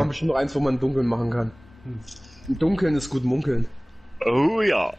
kommt bestimmt noch eins, wo man im Dunkeln machen kann. Im Dunkeln ist gut munkeln. Oh ja.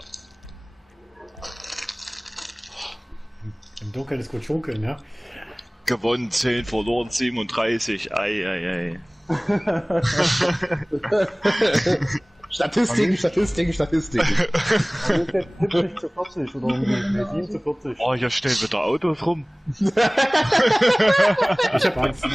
Im Dunkeln ist gut schunkeln, ja? Gewonnen 10, verloren 37. Ei, ei, ei. Statistiken, Statistiken, Statistiken. Das ist jetzt 70 zu 40 oder nee, 7 zu 40. Oh, hier stehen wieder Autos rum. Ich hab Angst.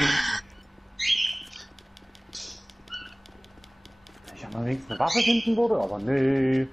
Mal wenigstens eine Waffe finden würde, aber nee.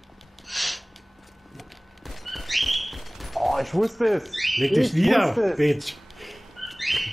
Oh, ich wusste es. Leg dich ich nieder, wusste es. Bitch.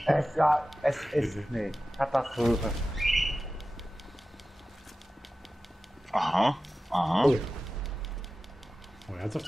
Es, ja, es ist, nee, Katastrophe. Aha, aha. Oh, ernsthaft?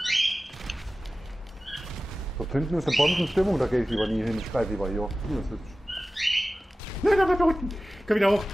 So hinten ist eine Bombenstimmung, da gehe ich lieber nie hin. Ich bleib lieber hier. Hier ist hübsch. Nein, da bleibt da unten. Komm wieder hoch.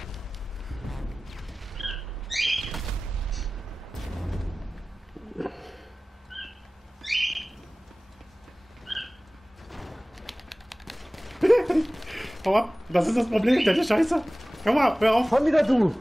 Hau ab. Was ist das Problem? Deine Scheiße. Komm mal, hör auf. Komm wieder du!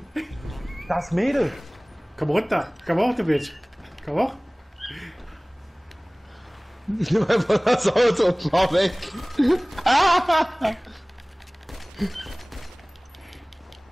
Das Mädel! Komm runter. Komm hoch, du Bitch. Komm hoch. Ich nehme einfach das Auto und fahr weg.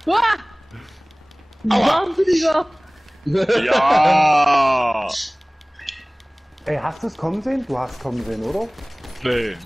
Uah! Wahnsinniger! Ja. Ey, hast du es kommen sehen? Du hast kommen sehen, oder? Nee.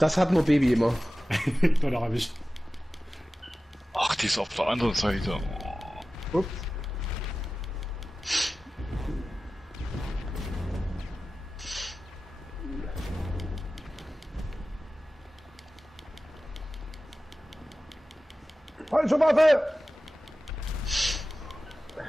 Das hat nur Baby immer. Nur noch erwischt. Ach, die ist auf der anderen Seite. Ups. Falsche Waffe!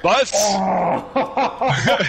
Was?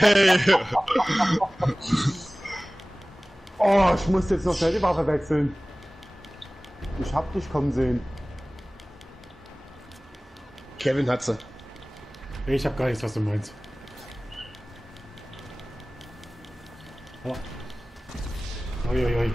hey. Oh, ich muss jetzt noch schnell die Waffe wechseln. Ich hab dich kommen sehen. Kevin hat sie. Ich hab gar nichts, was du meinst. Oh. Uiuiui.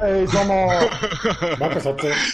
Ey, sag mal, Markus hat sie. Geht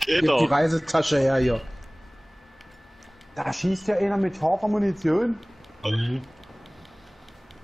Gib die doch. Reisetasche her hier. da schießt ja einer mit scharfer Munition. Mhm.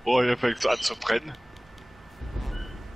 Oh, hier fängt's an zu brennen.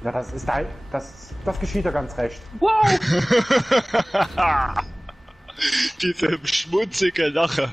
Ja, das ist halt, das, das geschieht ja ganz recht. Wow! Diese schmutzige Lache.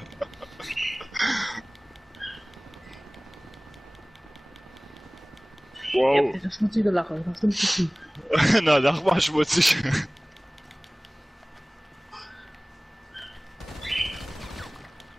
Ja, Wow. diese schmutzige Lache, das zu viel. Na, lach mal schmutzig.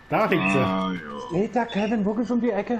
Da liegt sie. Ah. Geht der Kevin wirklich um die Ecke?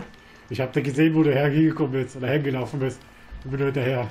Ich hab da gesehen, wo du hergekommen bist oder hergelaufen bist. Ich bin hinterher.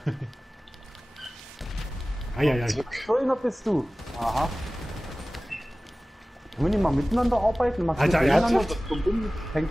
Eieiei. So einer bist du. Aha. Wollen wir nicht mal miteinander arbeiten? Mal Alter, ernsthaft?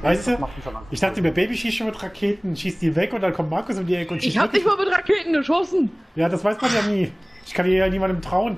Weißt das du, macht mich schon Angst. ich dachte mir, Baby schießt schon mit Raketen, schießt die weg und dann kommt Markus um die Ecke und schießt Ich hab nicht mal mit Raketen geschossen! Ja, das weiß man ja nie. Ich kann hier ja niemandem trauen.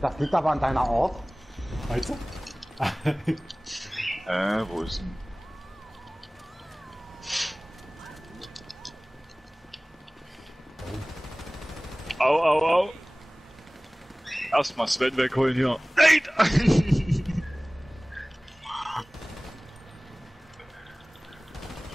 Das liegt aber an deiner Art. Weißt du? Äh, wo ist denn? Au, au, au. Erstmal Sven wegholen hier. Nein!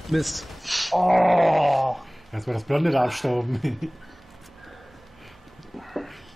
Mist. Oh! Erstmal das Blonde da abstauben.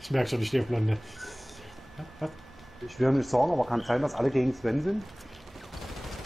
Ich merke schon, ich stehe auf Blonde. Ich will nicht sagen, aber kann sein, dass alle gegen Sven sind.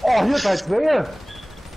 Oh, hier seid zwei!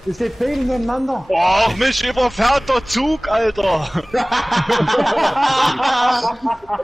Ihr steht beide nebeneinander. Och, mich überfährt der Zug, Alter!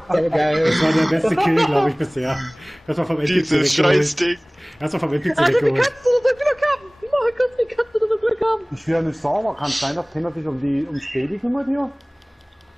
Aber geil. Das war der beste Kill, glaube ich, bisher. Das war vom NPC Dieses. Scheißding. Das war vom NPC Ah, die weggeholt. Katze soll Glück haben! Immer kannst die Katze soll Glück haben! Ich will nicht sagen, aber kann sein, dass keiner sich um die ums Baby kümmert hier.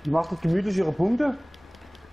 Die macht doch gemütlich ihre Punkte.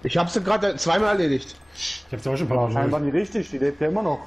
Ich hab sie gerade zweimal erledigt. Ich hab's auch schon ein paar Mal Scheinbar nicht richtig, die lebt ja immer noch.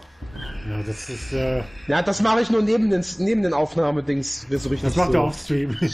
Ja, das ist, äh, Ja, das mache ich nur neben den, neben den Aufnahmedings. So richtig das macht so. er offstream.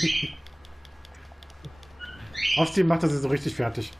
offstream macht er sie so richtig fertig.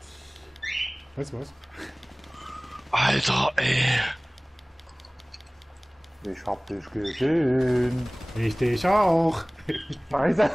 Weißt du was? Alter, ey. Ich hab dich gesehen. Ich dich auch. Scheiße.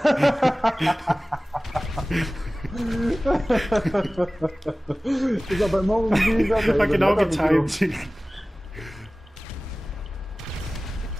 Ist aber immer irgendwie... Das war genau getimt.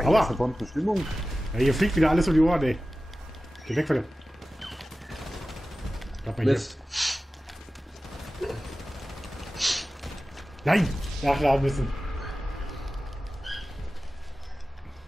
Aua. Aua. Das ist eine Stimmung. Ja, hier fliegt wieder alles um die Ohren, ey. Geh weg von dem. Bleib mal hier. Mist. Nein! Nachladen müssen.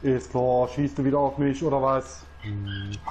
Ist klar, schießt du wieder auf mich oder was?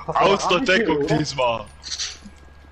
Das war Aus der Deckung oder? diesmal.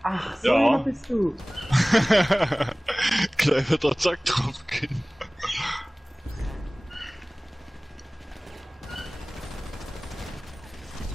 Ach, so Ja. bist du. Gleich wird der Zack drauf gehen.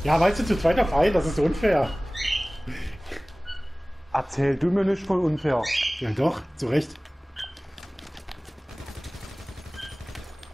Ja, weißt du, zu zweit auf einen, das ist unfair. Erzähl du mir nicht von unfair. Ja doch, zu Recht.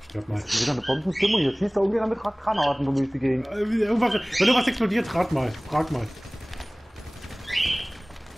Stirb mal. Wieder eine Bombenstimmung. Hier schießt er irgendwie mit Granaten durch die Gegend. Irgendwas, wenn irgendwas explodiert, rat mal. Frag mal.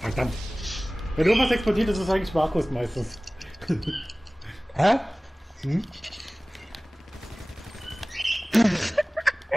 Verdammt. Wenn irgendwas explodiert, ist es eigentlich Markus meistens. Hä?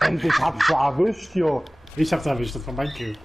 Endlich hab's erwischt hier. Ich hab's erwischt, das war mein Kill.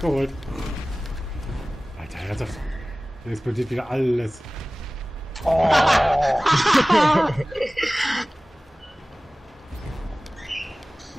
Geholt. Alter, ernsthaft. Hier explodiert wieder alles.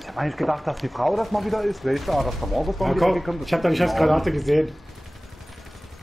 Ich hab eigentlich gedacht, dass die Frau das mal wieder ist. Dass der Markus Aber mal wieder komm, ich hab deine Scheißgranate gesehen.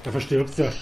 Da verstirbst du.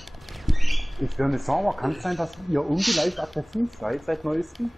Ich nicht sagen, aber kann es sein, dass ihr irgendwie leicht aggressiv seid seit neuestem?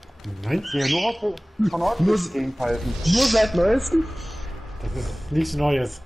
Nein, Ich sehe nur auf Nur- durch die Gegend halten. Nur seit neuestem? das ist nichts Neues.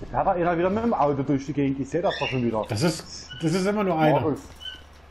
Jetzt hat er einer wieder mit dem Auto durch die Gegend. Ich sehe das doch schon wieder. Das ist, das ist immer nur einer. Markus.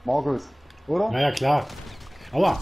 Markus. Oder? Naja, klar. Aua.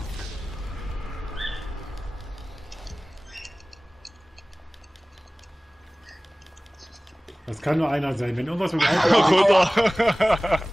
Das kann nur einer sein. Wenn irgendwas mit Auto Runter.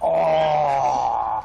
Oh!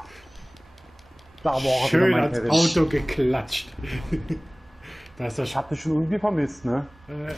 Da war er wieder, schön ans Herrin. Auto geklatscht. da ist der Ich hab dich schon irgendwie vermisst, ne? äh,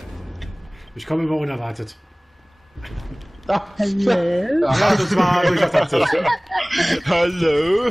Ich komme immer unerwartet. Ah, Hallo? Ja, das war durchaus. Hallo.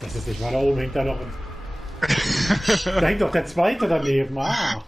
Das ist nicht wahr. Da oben hängt da noch ein. Da hängt doch der zweite daneben. Ah.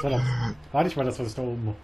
So, dann warte ich mal, das was ist da oben.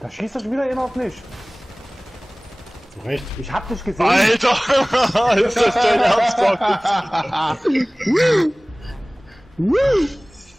Da schießt er schon wieder einer auf mich. Zu Recht. Ich hab dich gesehen. Alter. Ist das dein Ernst?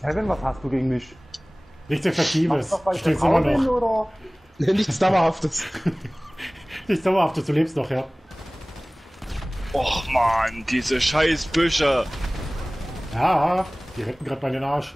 Kevin, was hast du gegen mich? Nichts Effektives. ich eine immer noch. oder? Nichts Dauerhaftes. Nichts Dauerhaftes. Du lebst noch, ja. Och man, diese scheiß Büsche. Ja, die retten gerade meinen Arsch.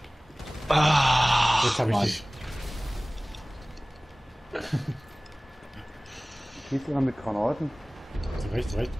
Ah, Jetzt habe ich dich. Schießt einer mit Granaten. Zu Recht, zu Recht.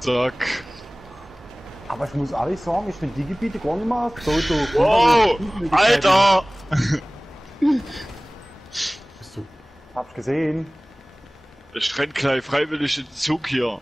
Zack. Aber ich muss ehrlich sagen, ich finde die Gebiete gar nicht mal so doof. Wow, Alter. Bist du. Hab's gesehen. Ich renn gleich freiwillig in den Zug hier.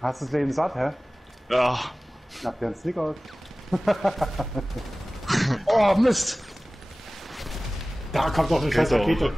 Hast du das Leben satt, hä? Ja. Schnapp dir einen Snickers. Oh, Mist. Da kommt doch eine scheiß. Rakete.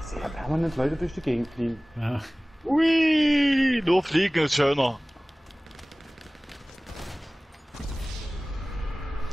Ich sehe ja permanent Leute durch die Gegend fliegen. Ja. Ui, nur fliegen ist schöner.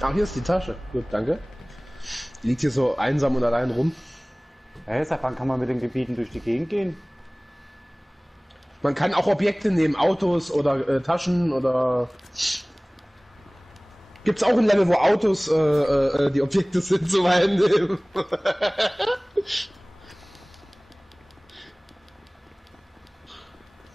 Ach, hier ist die Tasche. Gut, danke. Die liegt hier so einsam und allein rum. Hä, seit wann kann man mit den Gebieten durch die Gegend gehen? Man kann auch Objekte nehmen, Autos oder äh, Taschen oder. Gibt's auch ein Level, wo Autos äh, äh, die Objekte sind, so mein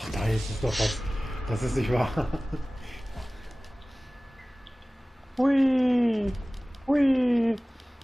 Ach, da ist es doch was. Das ist nicht wahr. Hui! Hui!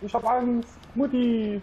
Ich hab Angst! Mutti!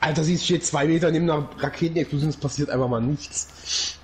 Alter, sie steht zwei Meter neben einer Raketenexplosion, es passiert einfach mal nichts.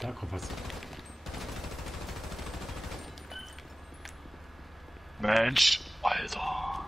Da kommt was. Mensch, Alter.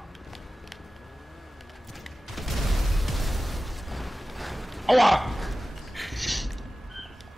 Aua!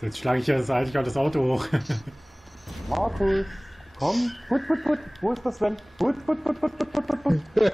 Jetzt schlage ich ja das eigentlich auch das Auto hoch. Markus, komm. Put, put, put. Wo ist das Sven? Put, put, put, put, put, put, put, put.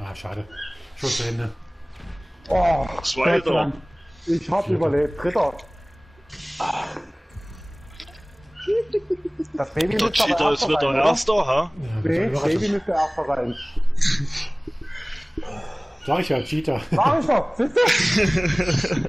ah, schade. Schon zu Ende. Oh, Zweiter. Ich hab überlebt. Dritter. Das Baby Der Cheater ist wieder rein? Erster, ha? Ja, Nee, Überraschung. Baby müsste erster rein. Sag ich ja, Cheater. Sag ich doch, siehst du?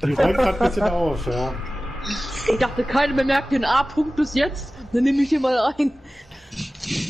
Die räumt gerade ein bisschen auf, ja. Ich dachte, keiner bemerkt den A-Punkt bis jetzt. Dann nehme ich den mal ein.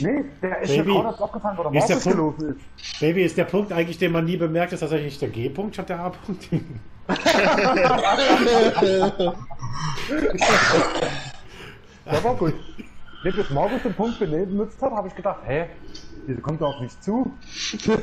Nee, der ist Baby. gerade aufgefallen, wo der ist der Punkt? gelaufen ist. Baby, ist der Punkt eigentlich, den man nie bemerkt, ist tatsächlich nicht der G-Punkt statt der A-Punkt? Der war gut. Wenn jetzt Markus den Punkt benutzt hat, habe ich gedacht, hä, wieso kommt auf mich zu?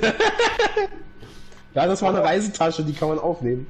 Ja, das war eine Reisetasche, die kann man aufnehmen.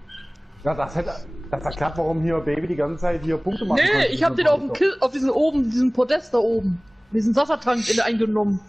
Ja, das hätte, das erklärt, warum hier Baby die ganze Zeit hier Punkte macht. Nee, ich hab den auf dem Kill, auf diesen oben, diesen Podest da oben. Diesen Wassertank in eingenommen.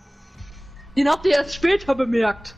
Den habt ihr erst später bemerkt.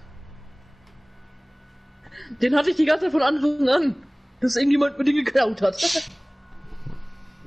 Den hatte ich die ganze Zeit von Anfang an. Dass irgendjemand mir den geklaut hat.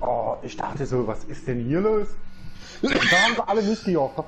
Oh, ich dachte so, was ist denn hier los? Da haben sie alle nicht gejagt.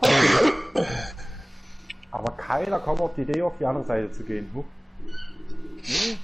Aber keiner kommt auf die Idee, auf die andere Seite zu gehen. Huch. Nee.